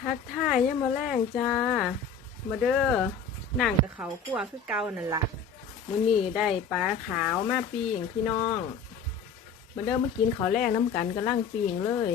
ทักท่ายยังมาแรงจ้า มาเด้อนั่งกับเขาขั่วคือเก่านั่นละมือนี้ได้ปลาขาวมาปีงพี่น้อง มาเด้อมากินเขาแรกน้ำกันกำลังปีงเลย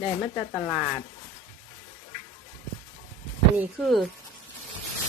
ได้มาจากตลาด อันนี้คือ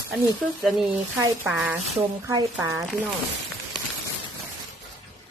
อันนี้คืออันนี้ไข่ปลาชมไข่ปลาพี่น้อง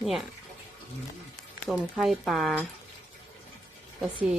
เนี่ยชมไข่ปลากระสี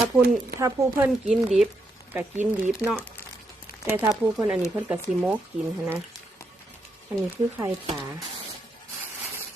ถ้าพูนถ้าผู้เพิ่นกินดิบก็กินดิบเนาะแต่ถ้าผู้เพิ่นอันนี้เพิ่นกะสีโมกกินนะอันนี้คือไข่ปลา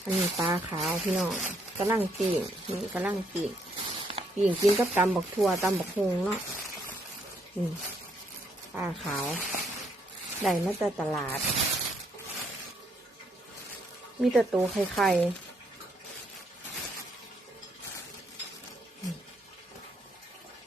อันนี้ปลาขาวพี่น้องกำลังปีงนี่กำลังปีงปีงกินกับตำบักทั่วตำบักฮงเนาะนี่ปลาขาวได้มาจากตลาด มีแต่ตัวไข่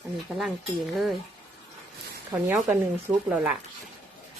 อันนี้กำลังปีงเลยข้าวเหนียวกับหนึ่งซุปแล้วล่ะ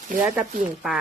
เหลือแต่ปีงปลา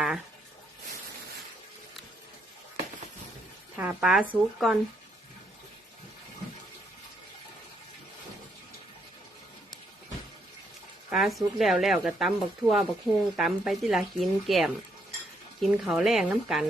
ทาปลาซุปก่อนปลาซุปแล้วแล้วก็ตำบักทั่วบักฮุงตำไปที่ละกินแก้ม กินเขาวแรงน้ำกัน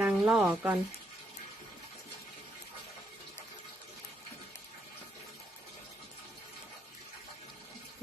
นั่งล่อก่อน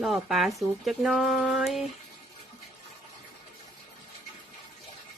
ล่อปลาสุกจักน้อย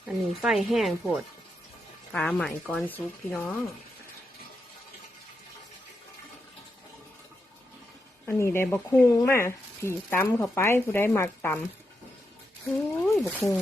อันนี้ไฟแห้งโผดปลาใหม่ก่อนสุกพี่น้อง อันนี้ได้บะคุงมาผีตำเข้าไปผู้ใดมักตำอุ้ยบะคุง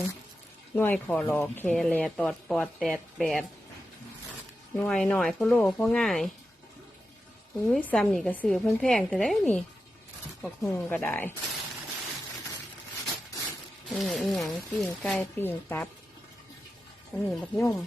หน่วยขอหลอกแคแลตอดปอดแตดแปดหน่วยหน่อยเขาโลเพราะง่ายอุ้ยซ้ำนี่ก็ซื้อเพิ่นแพงแต่ได้นี่ บักฮุงก็ได้อันนี้อีหยังปิ้งไก่ปิ้งตับอันนี้บักย่ม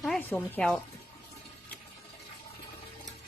ไอ้สมแขว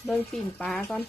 เบิ่งปิ้งปลาก่อน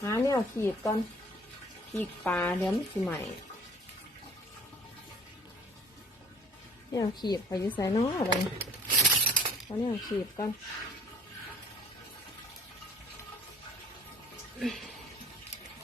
หาเนี่ยขีดก่อนขีดปลาเดี๋ยวมันสิใหม่ เนี่ยขีดไปยิ่ใส่น้อเลยเอาเนี่ยขีดก่อน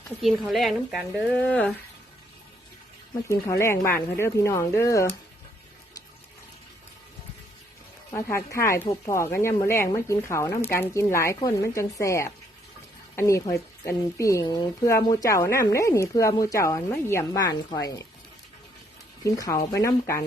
มากินข้าวแรงน้ำกันเด้อ มากินข้าวแรงบ้านเขาเด้อพี่น้องเด้อ มาทักทายพบพอกันย่ำมือแรงมากินข้าวน้ำกันกินหลายคนมันจังแสบ อันนี้ข่อยกันปิ่งเพื่อมูเจ้าน้ำเด้นี่เพื่อมูเจ้ามาเยี่ยมบ้านข่อย กินเขาวไปน้ำกัน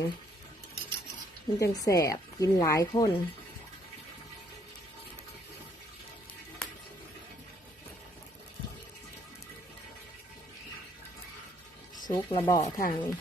มันจังแสบกินหลายคนซุกระบอกทางนี้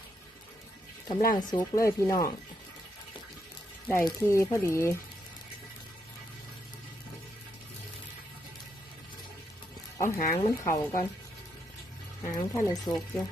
กำลังซุกเลยพี่น้องได้ทีพอดีเอาหางมันเข่าก่อน หางท่านในสุกอยู่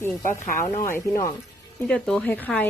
ปิ่งปลาขาวหน่อยพี่น้องนี่จะตัวไข่ไข่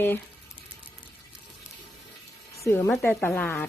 เสือมาแต่ตลาด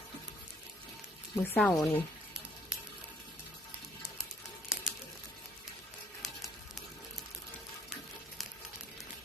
มือเศร้านี่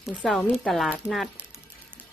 มือเศร้ามีตลาดนัด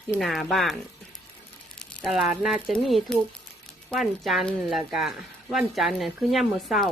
อยู่หน้าบ้าน ตลาดนัดจะมีทุกวันจันทร์แล้วก็วันจันทร์เนี่ยคือย่ำมือเศร้า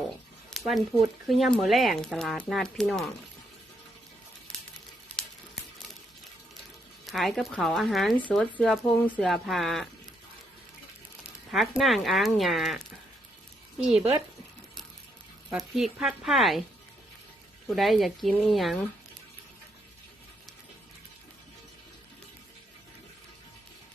วันพุธคือย่ำมือแรงตลาดนัดพี่น้อง ขายกับเขาอาหารสดเสื้อพงเสื้อผ้าพักนั่งอ้างหยานี่เบิดปักพริกพักพ่าย ผู้ใดอยากกินอีหยัง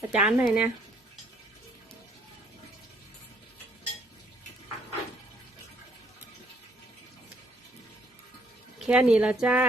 อาจารย์เลยเนี่ยแค่นี้ละจ้า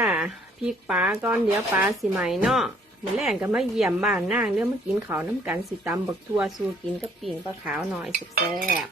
พริกปลาก่อนเดี๋ยวปลาสิใหม่เนาะมาแล่งก็มาเยี่ยมบ้านนางเรื่องมากินข้าวน้ำกันสิตำบักทั่วสูกินกับปิ่งปลาขาวหน่อยแซ่บ